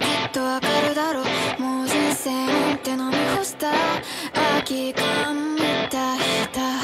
きっとわかるだろう。もう人生なんて飲み干した。空き缶みたいだ。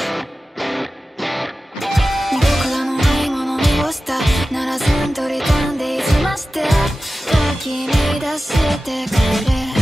僕らの愛も飲み干した。ならずんとりたんでいつまして。かき乱してくれ。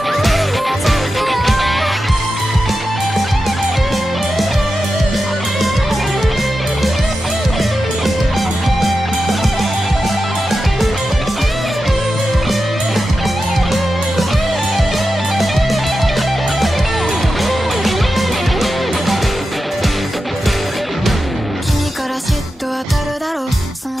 シッと当たるだろうその